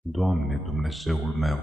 Doamne Dumnezeul meu,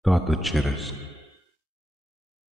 Tată Ceresc,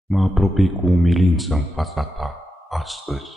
mă apropii cu umilință în fața Ta astăzi,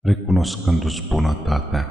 recunoscându-ți bunătatea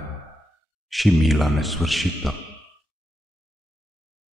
și mila nesfârșită.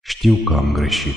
Știu că am greșit,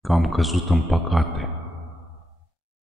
că am căzut în păcate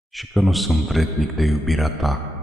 și că nu sunt vrednic de iubirea Ta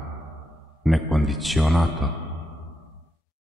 necondiționată.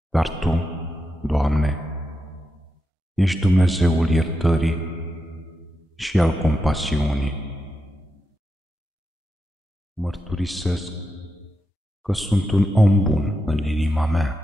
Dar Tu, Doamne, ești Dumnezeul iertării și al compasiunii. Mărturisesc că sunt un om bun în inima mea,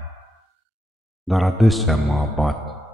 dar adesea mă abat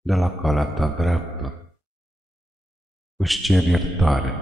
de la calea ta dreaptă. Își cer iertare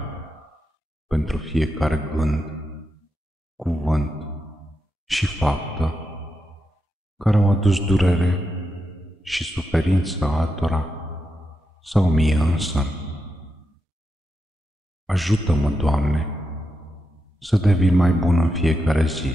pentru fiecare gând, cuvânt și faptă care au adus durere și suferință altora sau mie însă. Ajută-mă, Doamne, să devin mai bun în fiecare zi,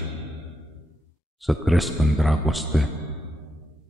să cresc în dragoste,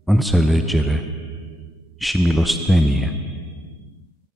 înțelegere și milostenie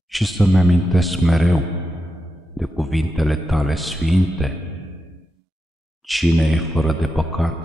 și să-mi amintesc mereu de cuvintele tale sfinte. Cine e fără de păcat,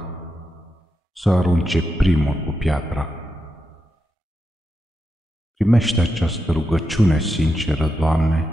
să arunce primul cu piatra. Primește această rugăciune sinceră, Doamne,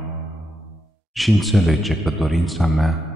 și înțelege că dorința mea,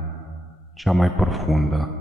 cea mai profundă,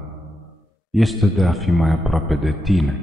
este de a fi mai aproape de Tine,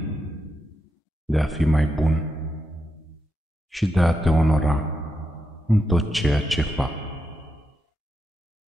de a fi mai bun și de a Te onora în tot ceea ce fac.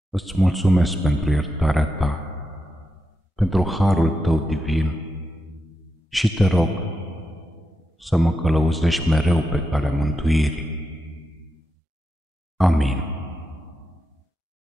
Îți mulțumesc pentru iertarea Ta, pentru harul Tău divin și Te rog să mă călăuzești mereu pe calea mântuirii. Amin.